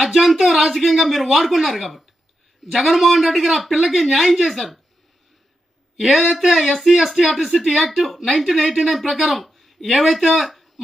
అజంతో రాజకీయంగా మీరు వాడుకున్నారు కాబట్టి. జగన్మోహన్ రెడ్డి గారు ఆ పిల్లకి న్యాయం చేశారు. ఏదైతే SC ST atrocity act nineteen eighty nine ప్రకారం ఏవైతే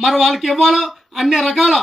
మరి వాళ్ళకి ఇవ్వాలో అన్ని రకాల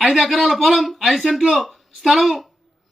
ఐదు ఎకరాల పొలం ఐదు సెంట్లు స్థలం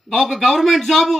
ఒక గవర్నమెంట్ జాబు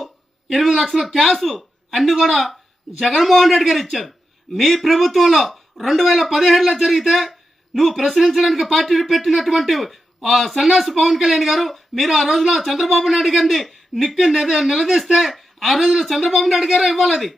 ఎనిమిది లక్షల క్యాష్ అన్నీ కూడా జగన్మోహన్ రెడ్డి గారు ఇచ్చారు. మీ ప్రభుత్వంలో రెండు వేల పదిహేడులో జరిగితే నువ్వు ప్రశ్నించడానికి పార్టీ పెట్టినటువంటి సన్నాసి పవన్ కళ్యాణ్ గారు మీరు ఆ రోజున చంద్రబాబు నాయుడు గారిని నిక్కి నిలదీస్తే ఆ రోజున చంద్రబాబు నాయుడు గారే ఇవ్వాలది. అది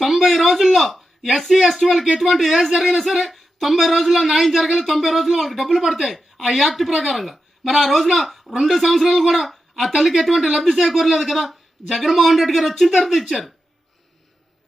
తొంభై రోజుల్లో ఎస్సీ ఎస్టీ వాళ్ళకి ఎటువంటి ఏజ్ జరిగినా సరే తొంభై రోజుల్లో న్యాయం జరగాలి తొంభై రోజుల్లో వాళ్ళకి డబ్బులు పడతాయి ఆ యాక్ట్ ప్రకారంగా. మరి ఆ రోజున రెండు సంవత్సరాలు కూడా ఆ తల్లికి ఎటువంటి లబ్ధి చేకూరలేదు కదా. జగన్మోహన్ రెడ్డి గారు వచ్చిన తర్వాత ఇచ్చారు.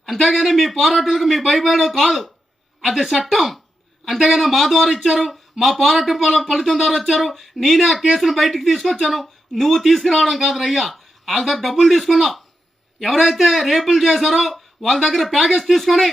అంతేగాని మీ పోరాటాలకు మీ భయపడడం కాదు. అది చట్టం. అంతేగాని మా ద్వారా ఇచ్చారు. మా పోరాటం ఫల- ఫలితం ద్వారా వచ్చారు. నేనే ఆ కేసును బయటికి తీసుకొచ్చాను. నువ్వు తీసుకురావడం కాదు రయ్యా వాళ్ళ దగ్గర డబ్బులు తీసుకున్నావు ఎవరైతే రేపులు చేశారో వాళ్ళ దగ్గర ప్యాకేజ్ తీసుకొని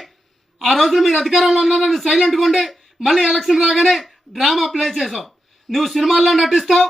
ఆ రోజు మీరు అధికారంలో ఉన్నారని సైలెంట్గా ఉండి మళ్ళీ ఎలక్షన్ రాగానే డ్రామా ప్లే చేసావు నువ్వు సినిమాల్లో నటిస్తావు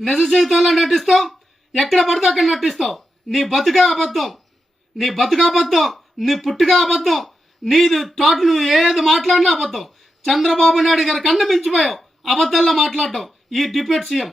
నిజ జీవితంలో నటిస్తావు ఎక్కడ పడితే అక్కడ నటిస్తావు. నీ బతుక అబద్ధం. నీ బతుక అబద్ధం. నీ పుట్టుక అబద్ధం. నీది టోటల్ నువ్వు ఏది మాట్లాడినా అబద్ధం. చంద్రబాబు నాయుడు గారి కన్ను మించిపోయావు. అబద్ధాల్లో మాట్లాడటం ఈ డిప్యూటీ సీఎం.